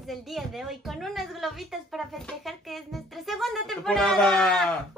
felices el día de hoy con unas globitas para festejar que es nuestra segunda temporada.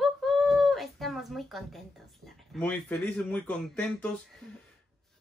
Estamos muy contentos, la verdad. Muy felices, muy contentos.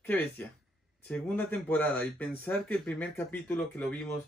Qué bestia. Segunda temporada. Y pensar que el primer capítulo que lo vimos,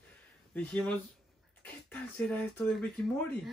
dijimos, ¿qué tal será esto de Ricky Mori?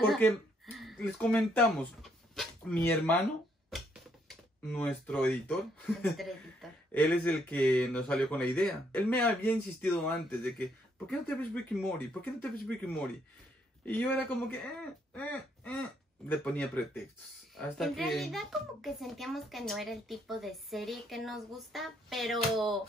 Porque les comentamos, mi hermano, nuestro editor, Nuestro editor. él es el que nos salió con la idea. Él me había insistido antes de que, ¿por qué no te ves Ricky Mori? ¿Por qué no te ves Ricky Mori? Y yo era como que, eh, eh, eh, le ponía pretextos. Hasta En que... realidad como que sentíamos que no era el tipo de serie que nos gusta, pero...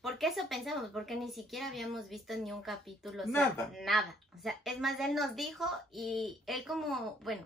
¿Por qué eso pensamos? Porque ni siquiera habíamos visto ni un capítulo. o sea, Nada. Nada. O sea, es más, él nos dijo y él como, bueno,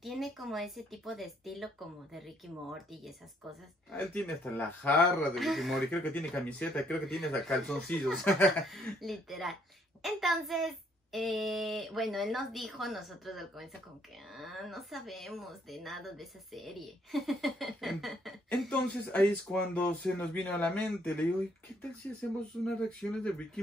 tiene como ese tipo de estilo como de Ricky Morty y esas cosas. Ah, Él tiene hasta la jarra de Ricky Mori, creo que tiene camiseta, creo que tiene hasta calzoncillos. Literal. Entonces, eh, bueno, él nos dijo, nosotros al comienzo como que, ah, no sabemos de nada de esa serie. Entonces ahí es cuando se nos vino a la mente. Le digo, "¿Y ¿qué tal si hacemos unas reacciones de Ricky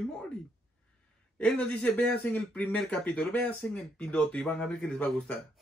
Mori? Él nos dice, veas en el primer capítulo, veas en el piloto y van a ver que les va a gustar.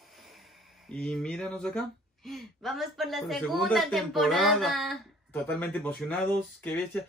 Y míranos acá, Vamos por la Por la segunda, segunda temporada. temporada. totalmente emocionados, qué bestia.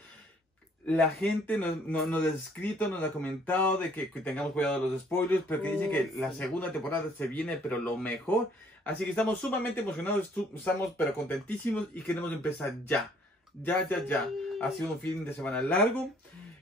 La gente nos, nos, nos ha escrito, nos ha comentado de que, que tengamos cuidado de los spoilers, pero que dice Uh, que la sí. segunda temporada se viene, pero lo mejor. Así que estamos sumamente emocionados, estamos pero contentísimos y queremos empezar ya. Ya, ya, ya. Ha sido un fin de semana largo,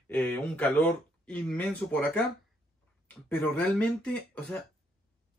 eh, un calor inmenso por acá, pero realmente, o sea,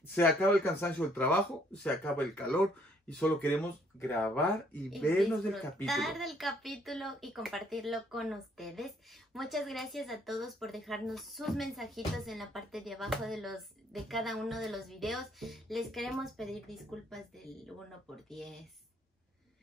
se acaba el cansancio del trabajo, se acaba el calor y solo queremos grabar y, Y vernos del capítulo. del capítulo y compartirlo con ustedes. Muchas gracias a todos por dejarnos sus mensajitos en la parte de abajo de los de cada uno de los videos. Les queremos pedir disculpas del 1 por 10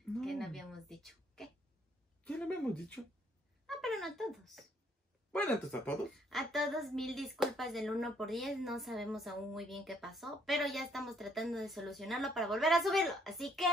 que no No, habíamos dicho. ¿Qué? ya lo habíamos dicho. Ah, pero no todos. Bueno, entonces a todos. A todos mil disculpas del 1 por 10, no sabemos aún muy bien qué pasó, pero ya estamos tratando de solucionarlo para volver a subirlo, así que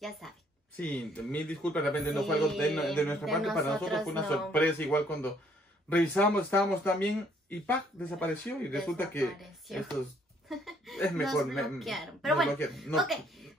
ya saben. Sí, mil disculpas, de repente no fue algo de, de nuestra de parte, para nosotros fue una no. sorpresa, igual cuando revisamos, estábamos también y ¡pac! desapareció y resulta que Desapareció. esto es, es mejor. Nos me- bloquearon, pero nos bueno, bloquearon. No, Ok,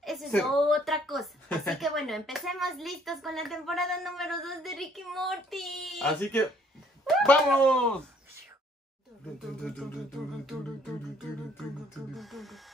eso es Cero. otra cosa. Así que bueno, empecemos listos con la temporada número 2 de Ricky Morty. Así que, ¡vamos!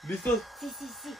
¿Listos? Sí, sí, sí.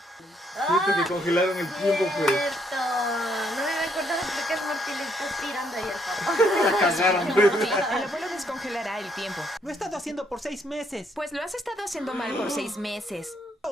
Siento que congelaron el tiempo, pues. Cierto. No me había acordado por qué Morty le está tirando ahí al papá. Cagaron, pues. El abuelo descongelará el tiempo. Lo he estado haciendo por seis meses. Pues lo has estado haciendo mal por seis meses.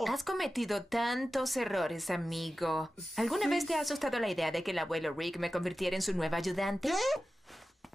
Has cometido tantos errores, amigo. ¿Alguna vez te ha asustado la idea de que el abuelo Rick me convirtiera en su nuevo ayudante?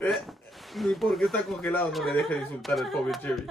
Eh, ni por qué está congelado no le deja de insultar al pobre Jerry.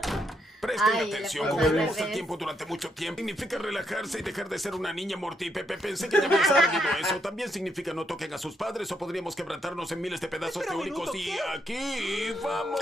Presten Ay, atención, la al el revés. tiempo durante mucho tiempo, significa relajarse y dejar de ser una niña Morty. Pepe, pensé que ya habías aprendido eso. También significa no toquen a sus padres o podríamos quebrantarnos en miles de pedazos Espera un teóricos. minuto, Y aquí vamos.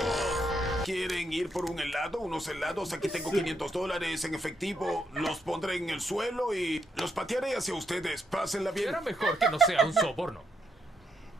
¿Quieren ir por un helado? Unos helados. Aquí tengo 500 dólares en efectivo. Los pondré en el suelo y los patearé hacia ustedes. Pásenla bien. Será mejor que no sea un soborno.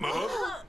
¿Ah?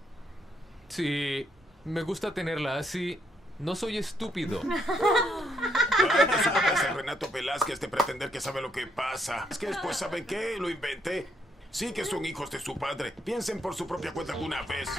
Sí, me gusta tenerla así. No soy estúpido. Ay, Renato Velázquez de pretender que sabe lo que pasa. Es que después, ¿saben qué? Lo inventé. Sí que son hijos de su padre. Piensen por su propia cuenta alguna vez.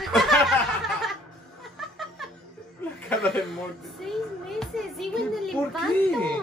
Cara de muerte. Seis meses, sigo en el ¿Por impacto. qué?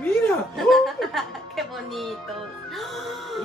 ¡Mira! Qué bonito.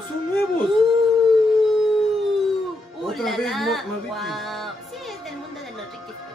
¡Son nuevos! Uh, Otra la, vez la. más. Wow.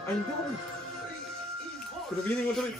¡Ay, no! Pero vienen otra vez.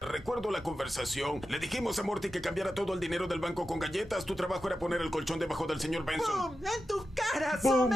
Recuerdo la conversación. Le dijimos a Morty que cambiara todo el dinero del banco con galletas. Tu trabajo era poner el colchón debajo del señor Benson. ¡Bum! ¡En tu cara, ¡Bum!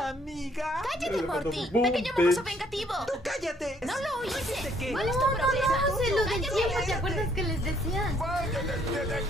Amiga! ¡Cállate, Morty! ¡Pequeño mocoso vengativo! ¡Tú cállate! ¡No lo hice! ¿Cuál es tu No, no, problema? no, ¿te acuerdas que les decían? ¡Vaya de, de,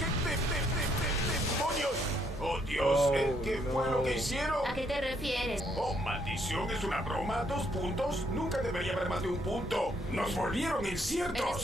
¡Oh, Dios! Oh. ¿Qué fue lo que hicieron? ¿A qué te refieres? Oh, maldición, ¿es una broma? ¿Dos puntos? Nunca debería haber más de un punto. Nos volvieron inciertos.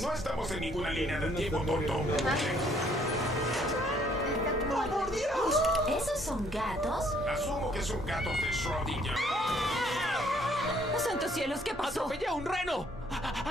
No estamos en ninguna línea del tiempo, tonto. ¡Oh, por Dios! ¿Esos son gatos? Asumo que son gatos de Schrödinger. santos cielos! ¿Qué pasó? ¡Atropellé a un reno!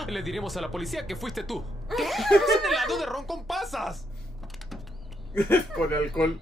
Le diremos a la policía que fuiste tú. ¿Qué? ¡Es un helado de ron con pasas! Con alcohol.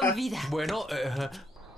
Con vida. Bueno, eh,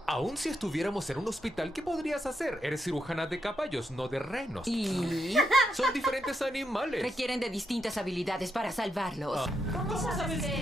aún si estuviéramos en un hospital, ¿qué podrías hacer? Eres cirujana de caballos, no de renos. Y Son diferentes animales. requieren de distintas habilidades para salvarlos.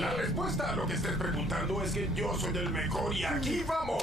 La respuesta a lo que estés preguntando es que yo soy el mejor y aquí vamos.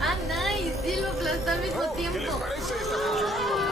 Ah, nice. Sí, lo aplastó al mismo ¿Qué les tiempo. parece? Está funcionando.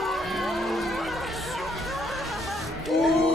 ¡Maldición! ¡Dios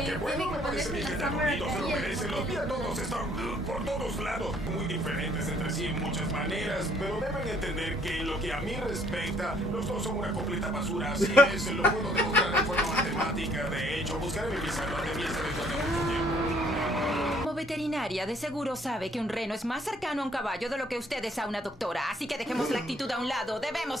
virados, güey. ¡Qué Tiene bueno! que Parece ponerse que están unidos, se lo merecen. Los vi a todos, están por todos lados. Muy diferentes entre sí en muchas maneras, pero deben entender que en lo que a mí respecta, los dos son una completa basura. Así es, lo puedo demostrar de forma matemática. De hecho, buscaré mi pizarra de mí desde hace mucho tiempo. Como veterinaria, de seguro sabe que un reno es más cercano a un caballo de lo que usted es a una doctora. Así que dejemos la actitud a un lado. Debemos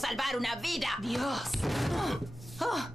salvar una vida. Dios. Oh,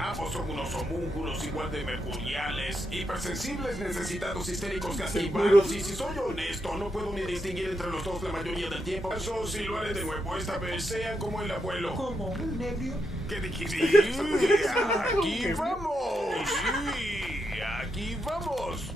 Ambos son unos homúnculos igual de mercuriales, hipersensibles, necesitados, histéricos, castigados. Seguros. Y si soy honesto, no puedo ni distinguir entre los dos la mayoría del tiempo. Eso sí lo haré de nuevo. Esta vez sean como el abuelo. ¿Como un ebrio? ¿Qué dijiste? Sí, aquí vamos. Sí, aquí vamos.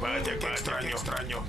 Vaya que extraño. extraño.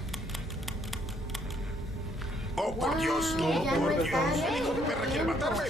Oh, por Dios, no, por Dios. El hijo de perra quiere matarme.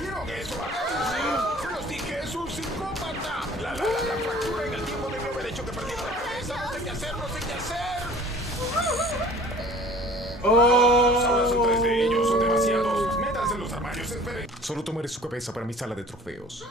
¿Vieron eso? Se los dije, es un psicópata. La, la, la, la fractura en el tiempo debió haber hecho que perdiera la cabeza. No sé qué hacer, no sé qué hacer. Ahora son tres de ellos, son demasiados. Métanse en los armarios, esperen. Solo tomaré su cabeza para mi sala de trofeos.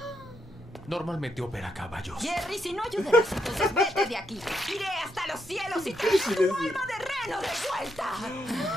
Normalmente opera caballos. Jerry, si no ayudarás, entonces vete de aquí. Iré hasta los cielos y traeré tu alma de reno de vuelta.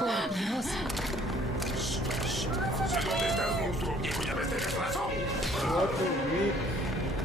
Por Dios.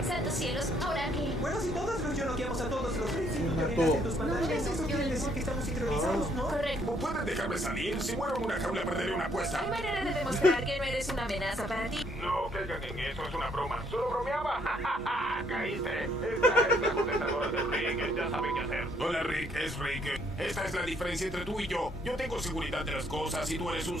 Santos cielos, ahora qué. Bueno, si todos los yoloqueamos a todos los reyes y en tus no, eso yo quiere decir que estamos sincronizados, ¿no? Correcto. ¿Pueden dejarme salir? Si muero en una jaula, perderé una apuesta. Hay manera de demostrar que no eres una amenaza para ti. No caigan en eso, es una broma. Solo bromeaba. Caíste. Esta es la contestadora de Rick. Ya saben qué hacer. Hola, Rick. Es Rick. Esta es la diferencia entre tú y yo. Yo tengo seguridad de las cosas y tú eres un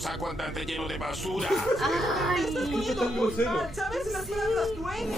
saco andante lleno de basura. ¿Por qué tan grosero? Ah, ¿Sabes? Las palabras duelen.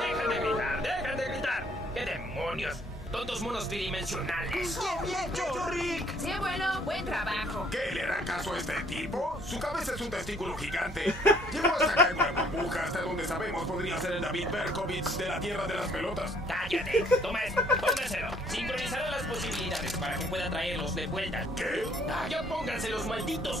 ¡Dejen de gritar! ¡Dejen de gritar! ¡Qué demonios! ¡Tontos monos tridimensionales! ¡Qué bien hecho, Rick! Sí, bueno, buen trabajo. ¿Qué le hará caso a este tipo? Su cabeza es un testículo gigante. Llegó hasta acá en una burbuja, hasta donde sabemos podría ser el David Berkovitz de la Tierra de las Pelotas. ¡Cállate! Toma esto, pónganselo. Sincronizará las posibilidades para que pueda traerlos de vuelta. ¿Qué? Ah, ya pónganse los malditos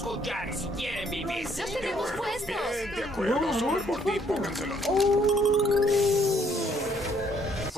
collares si quieren vivir. ¡Los tenemos puestos! Bien, de acuerdo, solo por ti, pónganselo.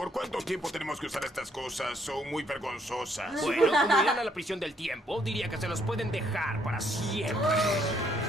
¿Por cuánto tiempo tenemos que usar estas cosas? Son muy vergonzosas. Bueno, como irán a la prisión del tiempo, diría que se los pueden dejar para siempre.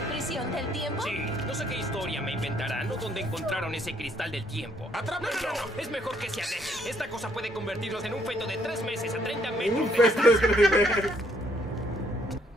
¿Prisión del tiempo? Sí, no sé qué historia me inventarán o dónde encontraron ese cristal del tiempo. No, ¡Atrápenlo! no, no, es mejor que se alejen. Esta cosa puede convertirlos en un feto de tres meses a 30 metros Un de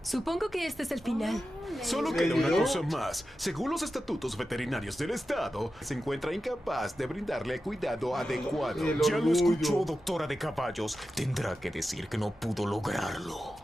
Supongo que este es el final. Solo ¿Le queda una cosa más. Según los estatutos veterinarios del Estado, se encuentra incapaz de brindarle cuidado adecuado. Ya lo escuchó, doctora de caballos. Tendrá que decir que no pudo lograrlo.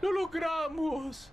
¡Lo logramos!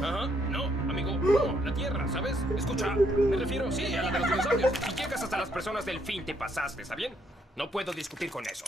Ajá, no, amigo, no, la Tierra, ¿sabes? Escucha, me refiero, sí, a la de los dinosaurios. Si llegas hasta las personas del fin, te pasaste, ¿está bien? No puedo discutir con eso.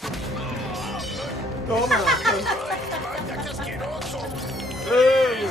Toma. ¡Vaya, qué asqueroso! ¡Ey!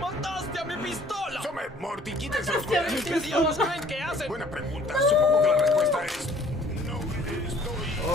¡Mataste a mi pistola! Tome, Morty, quítense los collares. ¿Qué diablos creen que hacen? Buena pregunta. Supongo que la respuesta es... No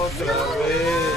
estoy... Otra vez.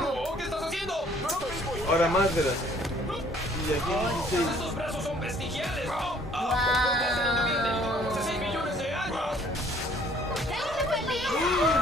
No, ¿qué estás haciendo? No estoy muy... Ahora más, verás. Y aquí dice. Estos brazos son vestigiales. ¡Oh! ¡Oh! ¿Desde dónde vienen? ¡Hace 6 millones de años! ¡Muere, maldito!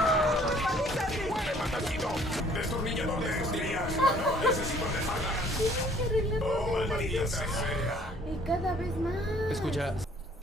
¡Destornillador de estrías! ¡No necesito de ¡Oh, maldita sea! Y cada vez más. Escucha,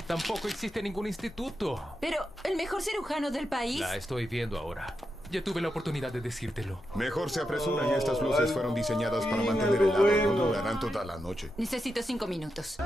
tampoco existe ningún instituto. Pero el mejor cirujano del país. La estoy viendo ahora. Ya tuve la oportunidad de decírtelo. Mejor se apresuran y estas luces fueron diseñadas para mantener el lado. No durarán toda la noche. Necesito cinco minutos.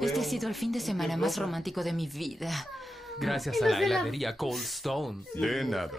Jerry. Oh, sido el fin de semana más romántico de mi vida. Gracias a la heladería Cold Stone. De nada.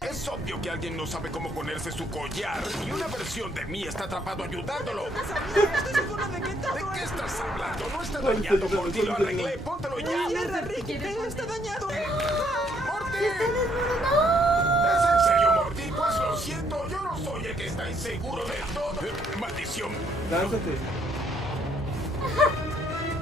Es obvio que alguien no sabe cómo ponerse su collar y una versión de mí está atrapado ayudándolo. Estoy seguro de que todo ¿De qué es- estás hablando? No está dañado, Morty, lo arreglé. Póntelo ya. Mierda, Rick, ¿qué? está dañado. ¡Morty! ¿Es en serio, Morty? Pues lo siento, yo no soy el que está inseguro de todo. Maldición. Lánzate.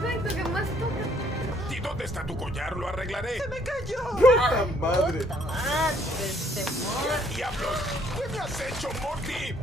Exacto, que más toca. ¿Y dónde está tu collar? Lo arreglaré. ¡Me cayó! ¡Puta madre! Ah, este amor. ¡Diablos! ¿Qué me has hecho, Morty?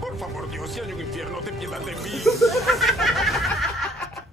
Por favor, Dios, si hay un infierno, ten piedad de mí.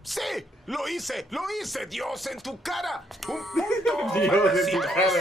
¡Sí! ¡Lo hice! ¡Lo hice, Dios! ¡En tu cara! ¡Un punto! Dios, en tu cara. ¡Sí!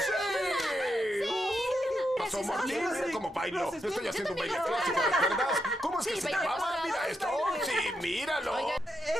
Pasó, Morty, mira cómo bailo. Estoy haciendo un baile clásico, ¿recuerdas? ¿Cómo es que se llamaba? Mira esto. Sí, míralo.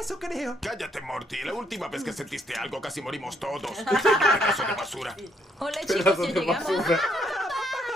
Eso creo. Cállate, Morty. La última vez que sentiste algo casi morimos todos. Un pedazo de basura. Hola chicos, ya llegamos.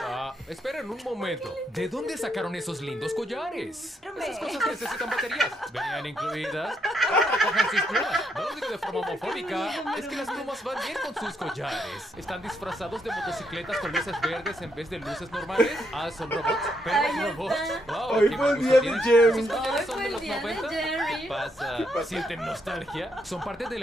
Ah, esperen un momento. ¿De dónde sacaron esos lindos collares? Esas cosas necesitan baterías. ¿Venían incluidas? Ahora recogen sus plumas. No lo digo de forma homofóbica. Es que las plumas van bien con sus collares. Están disfrazados de motocicletas con luces verdes en vez de luces normales. Ah, son robots. Pero Ahí robots. está. Wow, Hoy qué fue el buen día de. Jerry. ¿Esos collares Hoy son de el los día de 90? Jerry. ¿Qué pasa? ¿Sienten nostalgia? ¿Son parte del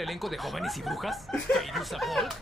elenco de jóvenes y brujas? ¿Kairusa Polk?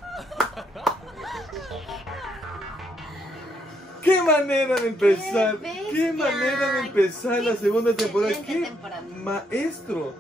¡Qué manera de empezar! ¡Qué manera de empezar la segunda temporada! excelente ¡Qué temporada! maestro!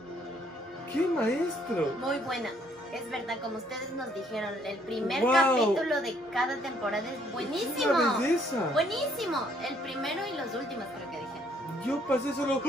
¡Qué maestro! Muy buena. Es verdad, como ustedes nos dijeron, el primer Wow. capítulo de cada temporada es buenísimo. ¡Una belleza! Buenísimo. El primero y los últimos creo que dijeron. Yo pasé solo.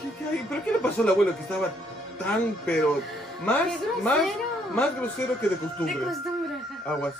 ¿Qué, qué- ¿Pero qué le pasó al abuelo que estaba tan, pero más, más, más grosero que de De costumbre? costumbre. ajá. Aguas.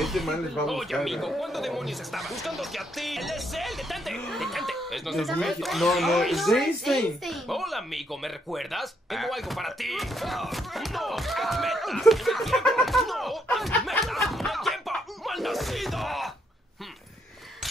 Este man les va a Oye, amigo, ¿cuándo demonios estaba buscándote a ti? ¡Él es él! ¡Detente! ¡Detente! Es nuestro. México. No, no, es Einstein. Hola, amigo, ¿me recuerdas? Tengo algo para ti. Ah, ¡No! ¡Metas en el tiempo! ¡No! ¡Metas en el tiempo!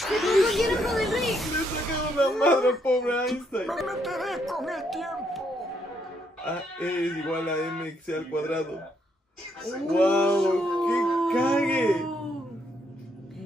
¿Qué te hicieron con el Rick? Le sacaron la madre al pobre Einstein. Me meteré con el tiempo. A es igual a mx al cuadrado. ¡Wow! ¡Qué cague!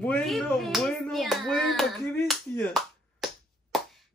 Bueno, ¡Qué bueno, bueno, qué bestia.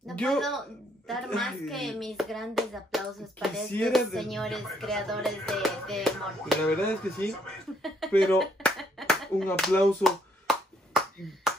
No Yo- puedo dar más que mis grandes aplausos para Quisiera estos de- señores creadores de, de Morty. La verdad es que sí, pero un aplauso.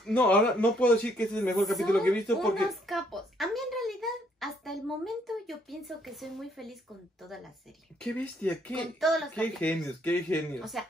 No, ahora no puedo decir que este es el mejor capítulo que he visto Son porque unos capos. A mí en realidad, hasta el momento, yo pienso que soy muy feliz con toda la serie. qué bestia, qué, Con todos los qué capítulos. genios, qué O genios. sea,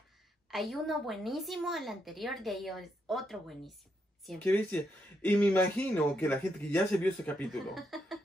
hay uno buenísimo, el anterior, de ahí es otro buenísimo. Siempre. Qué bestia. Y me imagino que la gente que ya se vio ese capítulo,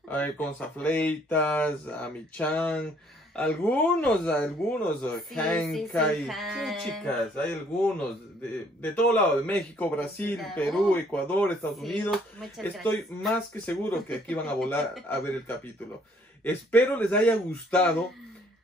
ay, con Zafleitas, Ami-chan, algunos, algunos, Sí, sí, sí, Hankai, Han. chicas, hay algunos de, de todo lado, de México, Brasil, Claro. Perú, Ecuador, Estados Sí, Unidos. Muchas Estoy gracias. más que seguro que aquí van a volar a ver el capítulo. Espero les haya gustado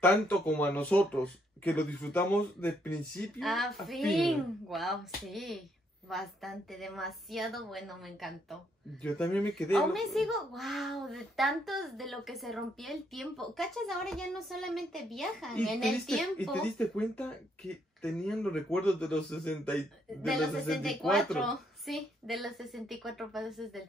tanto como a nosotros, que lo disfrutamos de principio A a fin. Wow, sí. Bastante, demasiado bueno, me encantó. Yo también me quedé. Aún me sigo, wow, de tantos de lo que se rompió el tiempo. ¿Cachas? Ahora ya no solamente viajan ¿Y en el diste- tiempo. ¿Y te diste cuenta que tenían los recuerdos de los 60 y- de, De los los 64, sí, de los 64 pasos del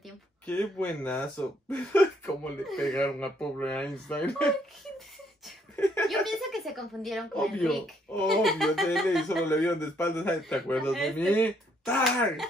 tiempo. Qué buenazo. Cómo le pegaron a pobre Einstein. Yo pienso se confundieron con el obvio, Rick. obvio. Tele y solo le vieron de espaldas. Ay, ¿Te acuerdas de mí? ¡Tag!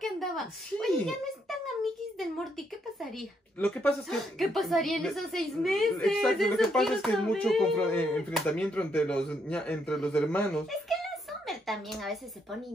Que. Sí. Oye, ya no es tan amiguis del Morty, ¿qué pasaría? Lo que pasa es que. ¿Qué pasaría en esos seis meses? Exacto, lo que pasa es que es mucho eh, enfrentamiento entre los, entre los hermanos. Summer también a veces se pone.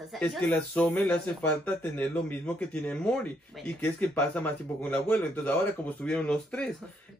O sea, Es yo que la Some le hace falta tener lo mismo que tiene Mori. Bueno. Y que es que pasa más tiempo con el abuelo. Entonces ahora como estuvieron los tres,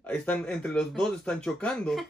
están entre los dos están chocando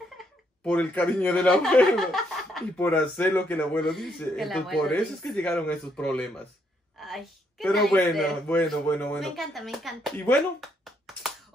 por el cariño del abuelo y por hacer lo que el abuelo dice. el Entonces abuelo por eso dice. es que llegaron a esos problemas. Ay, qué Pero nice. bueno, bueno, bueno, Me bueno. encanta, me encanta. Y bueno,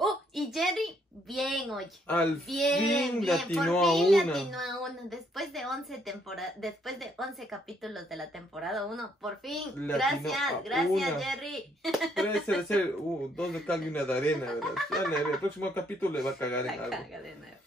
Oh, y Jerry, bien hoy. al Bien, fin bien. Por a fin le una. atinó a uno. Después de 11 temporada, después de 11 capítulos de la temporada 1, por fin. Gracias, a gracias una. Jerry. Puede ser, ser uh, dos de cal y una de arena, ¿verdad? Ya en el próximo capítulo le va a cagar La en algo. caga de nuevo.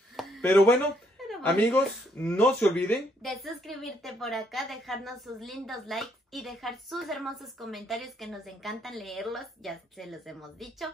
Pero bueno. amigos, no se olviden. de suscribirte por acá, dejarnos sus lindos likes y dejar sus hermosos comentarios que nos encantan leerlos, ya se los hemos dicho,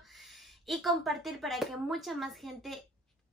y compartir para que mucha más gente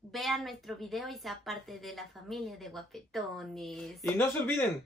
vea nuestro video y sea parte de la familia de guapetones. Y no se olviden,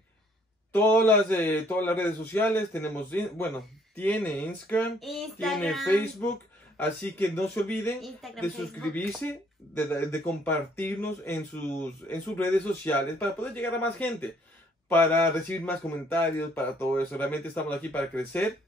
todas las, eh, todas las redes sociales, tenemos, bueno, tiene Instagram, tiene Facebook, así que no se olviden Instagram, de suscribirse, de, de- de compartirnos en sus, en sus redes sociales para poder llegar a más gente, para recibir más comentarios, para todo eso. Realmente estamos aquí para crecer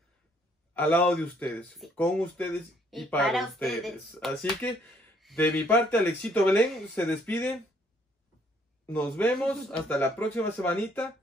al lado de ustedes, Sí. con ustedes y, Y para, para ustedes. Así que, de mi parte, Alexito Belén se despide. Nos vemos hasta la próxima semanita.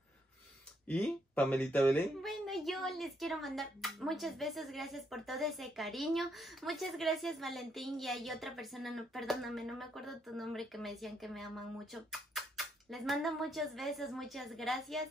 Y Pamelita Belén. Bueno, yo les quiero mandar muchos besos, gracias por todo ese cariño. Muchas gracias Valentín y hay otra persona, no, perdóname, no me acuerdo tu nombre que me decían que me aman mucho. Les mando muchos besos, muchas gracias.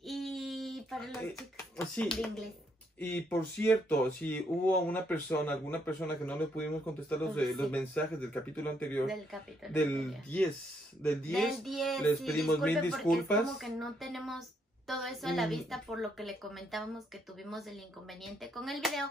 Y para los Eh, chicos Sí, de inglés. Y por cierto, si hubo una persona, alguna persona que no le pudimos contestar los, eh, Sí. los mensajes del capítulo anterior, Del capítulo. del anterior. 10, del 10, Del 10, les sí, pedimos mil disculpe disculpas. Es como que no tenemos todo eso a la Mm. vista por lo que le comentábamos que tuvimos el inconveniente con el video.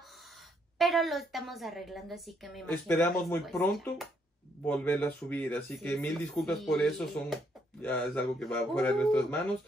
Pero lo estamos arreglando, así que me imagino. Esperamos muy pronto volverla a subir, así Sí, que mil disculpas por eso, son ya es algo que va fuera de nuestras Uh. manos.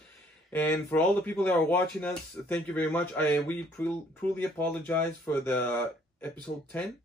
And for all the people that are watching us, thank you very much. I we tru- truly apologize for the episode 10.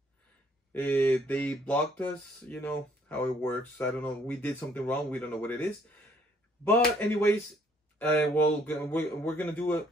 Uh, they blocked us, you know how it works. I don't know. We did something wrong. We don't know what it is. But anyways, uh, well, we're, we're gonna do a,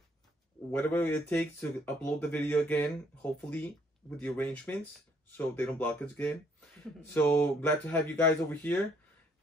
whatever it takes to upload the video again. Hopefully with the arrangements, so they don't block us again. so glad to have you guys over here.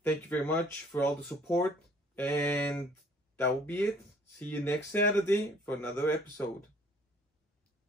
Thank you very much for all the support, and that will be it. See you next Saturday for another episode.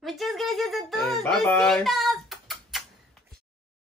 Muchas gracias a todos. And bye bye. Besitos.